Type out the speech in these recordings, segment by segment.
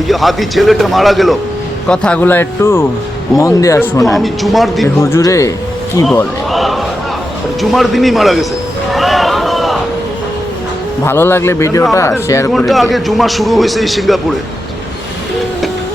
এই যে হাতি ছেলেটা মারা গেল। কথাগুলো একটু মন দিয়ে আমি জুমার দিন হুজুরে কি বলে? জুমার দিনই মারা গেছে। ভালো লাগলে ভিডিওটা শেয়ার করে ঘণ্টা আগে জুমা শুরু হয়েছে এই সিঙ্গাপুরে।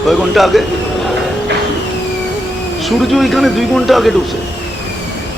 কয় ঘণ্টা আগে? সূর্য এখানে দুই ঘণ্টা আগে ঢুকছে।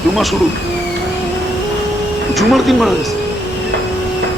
জুমা শুরু। জুমার দিন মারা গেছে।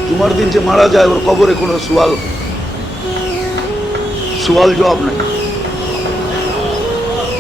জুমার দিন যে মারা যায় ওর কবরে কোনো সোয়াল সোয়াল জবাব নাই।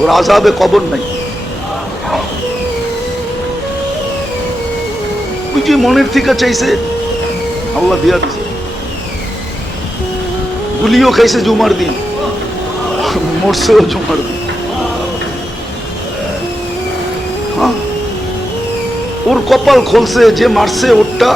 ওর আজাবে কবর নাই। ওই যে মনের থেকে চাইছে, আল্লাহ দিয়া দিছে। গুলিও খাইছে জুমার দিন, মরছেও জুমার দিন। হ্যাঁ? ওর কপাল খুলছে, যে মারছে, ওরটা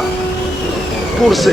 পড়ছে।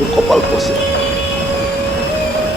ওর কপাল পড়ছে।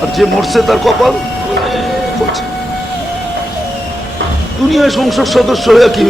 আর যে মরছে তার কপাল? দুনিয়ায় সংসদ সদস্য হয়ে কি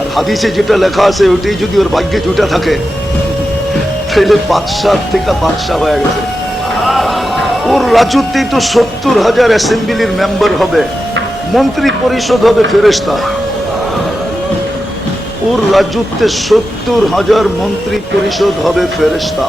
আর হাদিসে যেটা লেখা আছে, ওইটাই যদি ওর ভাগ্যে জুটা থাকে তাহলে বাদশাহ থেকে বাদশাহ হয়ে গেছে। ওর তো সত্তর হাজার অ্যাসেম্বলির মেম্বার হবে, মন্ত্রী পরিষদ হবে ফেরেস্তা ওর রাজত্বে সত্তর হাজার মন্ত্রী পরিষদ হবে ফেরেস্তা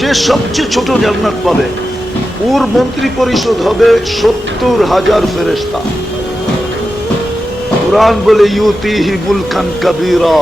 যে সবচেয়ে ছোট জান্নাত পাবে, ওর মন্ত্রী পরিষদ হবে সত্তর হাজার ফেরেস্তা কোরআন বলে, ইউতিহি মুলকান কাবিরা।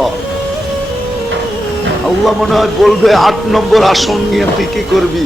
আল্লাহ মনে হয় বলবে, আট নম্বর আসন নিয়ে তুই কি করবি?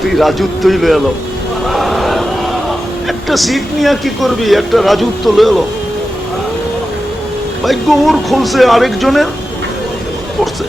তুই রাজত্বই লয়ে এলো একটা সিট নিয়ে কি করবি? একটা রাজত্ব এলো ভাগ্য ওর খুলছে আরেকজনের করছে।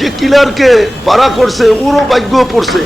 যে কিলারকে পাড়া করছে ওরও ভাগ্য পড়ছে।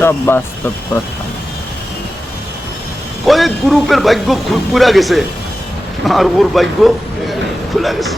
কয়েক গ্রুপের ভাগ্য পুরা গেছে। আর ওর ভাগ্য খুলে গেছে।